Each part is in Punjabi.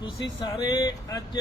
ਤੁਸੀਂ ਸਾਰੇ ਅੱਜ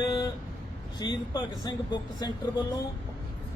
ਸ਼ਹੀਦ ਭਗਤ ਸਿੰਘ ਬੁੱਕ ਸੈਂਟਰ ਵੱਲੋਂ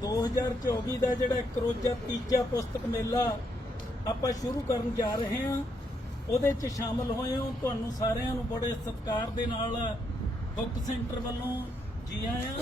2024 ਦਾ ਜਿਹੜਾ ਇੱਕ ਰੋਜ਼ਾ ਤੀਜਾ ਪੁਸਤਕ ਮੇਲਾ ਆਪਾਂ ਸ਼ੁਰੂ ਕਰਨ ਜਾ ਰਹੇ ਹਾਂ। ਉਹਦੇ 'ਚ ਸ਼ਾਮਲ ਹੋਏ ਹੋ। ਤੁਹਾਨੂੰ ਸਾਰਿਆਂ ਨੂੰ ਬੜੇ ਸਤਿਕਾਰ ਦੇ ਨਾਲ ਬੁੱਕ ਸੈਂਟਰ ਵੱਲੋਂ ਜੀ ਆਇਆਂ।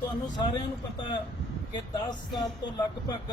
ਤੁਹਾਨੂੰ ਸਾਰਿਆਂ ਨੂੰ ਪਤਾ ਕਿ 10 ਸਾਲ ਤੋਂ ਲਗਭਗ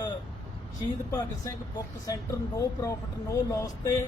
Shaheed Bhagat Singh book centre no profit, no loss ਤੇ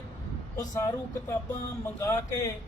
ਉਹ ਸਾਰੂ ਕਿਤਾਬਾਂ ਮੰਗਾ ਕੇ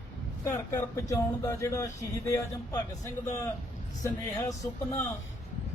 ਘਰ ਘਰ ਪਹੁੰਚਾਉਣ ਦਾ ਜਿਹੜਾ ਸ਼ਹੀਦ ਆਜਮ ਭਗਤ ਸਿੰਘ ਦਾ ਸਨੇਹਾ, ਸੁਪਨਾ,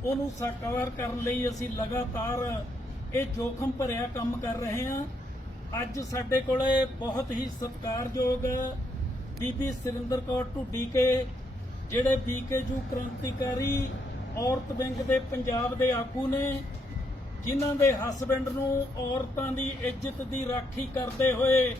ਉਹਨੂੰ ਸਾਕਾਰ ਕਰਨ ਲਈ ਅਸੀਂ ਲਗਾਤਾਰ ਇਹ ਜੋਖਮ ਭਰਿਆ ਕੰਮ ਕਰ ਰਹੇ ਹਾਂ। ਅੱਜ ਸਾਡੇ ਕੋਲੇ ਬਹੁਤ ਹੀ ਸਤਿਕਾਰਯੋਗ ਬੀਬੀ ਸੁਰਿੰਦਰ ਕੌਰ ਢੁੱਡੀ ਕੇ, ਜਿਹੜੇ ਬੀਕੇਯੂ ਕ੍ਰਾਂਤੀਕਾਰੀ ਔਰਤ ਵਿੰਗ ਦੇ ਪੰਜਾਬ ਦੇ ਆਗੂ ਨੇ, ਜਿਨ੍ਹਾਂ ਦੇ ਹਸਬੰਡ ਨੂੰ ਔਰਤਾਂ ਦੀ ਇੱਜ਼ਤ ਦੀ ਰਾਖੀ ਕਰਦੇ ਹੋਏ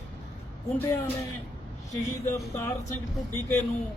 ਗੁੰਡਿਆਂ ਨੇ ਸ਼ਹੀਦ ਅਵਤਾਰ ਸਿੰਘ ਢੁੱਡੀਕੇ ਨੂੰ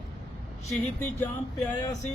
ਸ਼ਹੀਦੀ ਜਾਮ ਪਿਆਇਆ ਸੀ।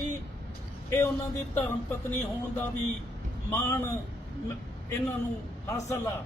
ਇਹ ਉਹਨਾਂ ਦੀ ਧਰਮ ਪਤਨੀ ਹੋਣ ਦਾ ਵੀ ਮਾਣ ਇਹਨਾਂ ਨੂੰ ਹਾਸਲ ਆ।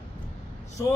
ਸੋ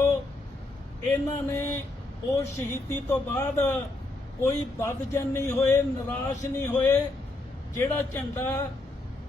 ਇਹਨਾਂ ਨੇ ਉਹ ਸ਼ਹੀਦੀ ਤੋਂ ਬਾਅਦ ਕੋਈ ਬਦਜਨ ਨਹੀਂ ਹੋਏ, ਨਿਰਾਸ਼ ਨਹੀਂ ਹੋਏ, ਜਿਹੜਾ ਝੰਡਾ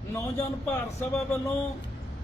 ਨੌਜਵਾਨ ਭਾਰਤ ਸਭਾ ਵੱਲੋਂ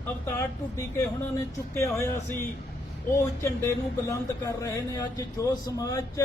ਅਵਤਾਰ ਢੁੱਡੀ ਕੇ ਉਹਨਾਂ ਨੇ ਚੁੱਕਿਆ ਹੋਇਆ ਸੀ, ਉਹ ਝੰਡੇ ਨੂੰ ਬੁਲੰਦ ਕਰ ਰਹੇ ਨੇ। ਅੱਜ ਜੋ ਸਮਾਜ 'ਚ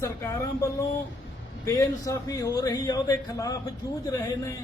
ਸਰਕਾਰਾਂ ਵੱਲੋਂ ਬੇਇਨਸਾਫੀ ਹੋ ਰਹੀ ਹੈ ਉਹਦੇ ਖਿਲਾਫ ਜੂਝ ਰਹੇ ਨੇ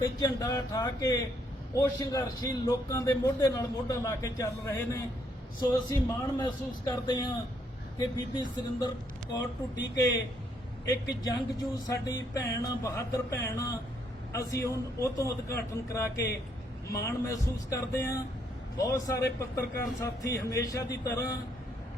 ਤੇ ਝੰਡਾ ਉਠਾ ਕੇ ਉਹ ਸੰਘਰਸ਼ੀ ਲੋਕਾਂ ਦੇ ਮੋਢੇ ਨਾਲ ਮੋਢਾ ਲਾ ਕੇ ਚੱਲ ਰਹੇ ਨੇ ਸੋ ਅਸੀਂ ਮਾਣ ਮਹਿਸੂਸ ਕਰਦੇ ਹਾਂ ਕਿ ਬੀਬੀ ਸੁਰਿੰਦਰ ਕੌਰ ਟੁੱਟੀ ਕੇ ਇੱਕ ਜੰਗ ਜੂ ਸਾਡੀ ਭੈਣ ਆ, ਬਹਾਦਰ ਭੈਣ ਆ। ਅਸੀਂ ਉਹ ਤੋਂ ਉਦਘਾਟਨ ਕਰਾ ਕੇ ਮਾਣ ਮਹਿਸੂਸ ਕਰਦੇ ਹਾਂ ਬਹੁਤ ਸਾਰੇ ਪੱਤਰਕਾਰ ਸਾਥੀ ਹਮੇਸ਼ਾ ਦੀ ਤਰ੍ਹਾਂ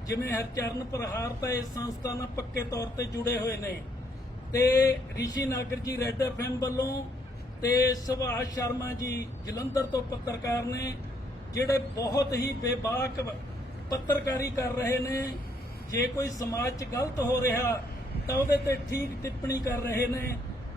ਜਿਵੇਂ ਹਰਚਰਨ ਪ੍ਰਹਾਰ ਤਾਂ ਇਸ ਸੰਸਥਾ ਨਾਲ ਪੱਕੇ ਤੌਰ ਤੇ ਜੁੜੇ ਹੋਏ ਨੇ। ਤੇ ਰਿਸ਼ੀ ਨਾਗਰ ਜੀ ਰੈੱਡ ਐਫਐਮ ਵੱਲੋਂ ਤੇ ਸੁਭਾਸ਼ ਸ਼ਰਮਾ ਜੀ ਜਲੰਧਰ ਤੋਂ ਪੱਤਰਕਾਰ ਨੇ, ਜਿਹੜੇ ਬਹੁਤ ਹੀ ਬੇਬਾਕ ਪੱਤਰਕਾਰੀ ਕਰ ਰਹੇ ਨੇ। ਜੇ ਕੋਈ ਸਮਾਜ 'ਚ ਗਲਤ ਹੋ ਰਿਹਾ, ਤਾਂ ਉਹਦੇ ਤੇ ਠੀਕ ਟਿੱਪਣੀ ਕਰ ਰਹੇ ਨੇ।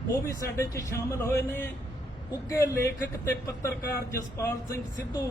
ਉਹ ਵੀ ਸਾਡੇ 'ਚ ਸ਼ਾਮਲ ਹੋਏ ਨੇ। ਉੱਗੇ ਲੇਖਕ ਤੇ ਪੱਤਰਕਾਰ ਜਸਪਾਲ ਸਿੰਘ ਸਿੱਧੂ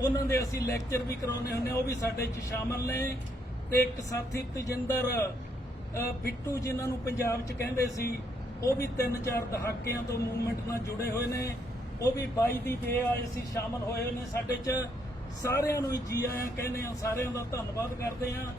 ਉਹਨਾਂ ਦੇ ਅਸੀਂ ਲੈਕਚਰ ਵੀ ਕਰਾਉਨੇ ਹੁੰਦੇ ਹਾਂ, ਉਹ ਵੀ ਸਾਡੇ 'ਚ ਸ਼ਾਮਲ ਨੇ। ਤੇ ਇੱਕ ਸਾਥੀ ਤਜਿੰਦਰ ਬਿੱਟੂ ਜਿਨ੍ਹਾਂ ਨੂੰ ਪੰਜਾਬ 'ਚ ਕਹਿੰਦੇ ਸੀ, ਉਹ ਵੀ ਤਿੰਨ ਚਾਰ ਦਹਾਕਿਆਂ ਤੋਂ ਮੂਵਮੈਂਟ ਨਾਲ ਜੁੜੇ ਹੋਏ ਨੇ। ਉਹ ਵੀ ਬਾਈ ਦੀ ਦੇ ਆਏ ਸੀ, ਸ਼ਾਮਲ ਹੋਏ ਨੇ ਸਾਡੇ 'ਚ। ਸਾਰਿਆਂ ਨੂੰ ਹੀ ਜੀ ਆਇਆਂ ਕਹਿੰਦੇ ਆ ਸਾਰਿਆਂ ਦਾ ਧੰਨਵਾਦ ਕਰਦੇ ਆ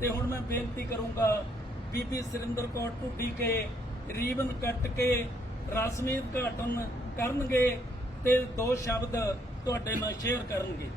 ਤੇ ਹੁਣ ਮੈਂ ਬੇਨਤੀ ਕਰੂੰਗਾ, ਬੀਬੀ ਸੁਰਿੰਦਰ ਕੌਰ ਢੁੱਡੀ ਕੇ, ਰੀਬਨ ਕੱਟ ਕੇ ਰਸਮੀ ਉਦਘਾਟਨ ਕਰਨਗੇ। ਤੇ ਦੋ ਸ਼ਬਦ ਤੁਹਾਡੇ ਨਾਲ ਸ਼ੇਅਰ ਕਰਨਗੇ।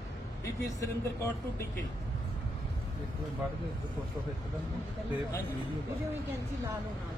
ਬੀਬੀ ਸੁਰਿੰਦਰ ਕੌਰ ਢੁੱਡੀ ਕੇ। ਇੱਕ ਵਾਰ ਵੱਢ ਕੇ ਇੱਕ ਫੋਟੋ ਖਿੱਚ ਲੈਂਦੇ ਤੇ ਹਾਂਜੀ। ਵੀਡੀਓ ਵੀਡੀਓ ਵੀ ਕੈਂਸੀ ਲਾ ਲਓ ਨਾਲ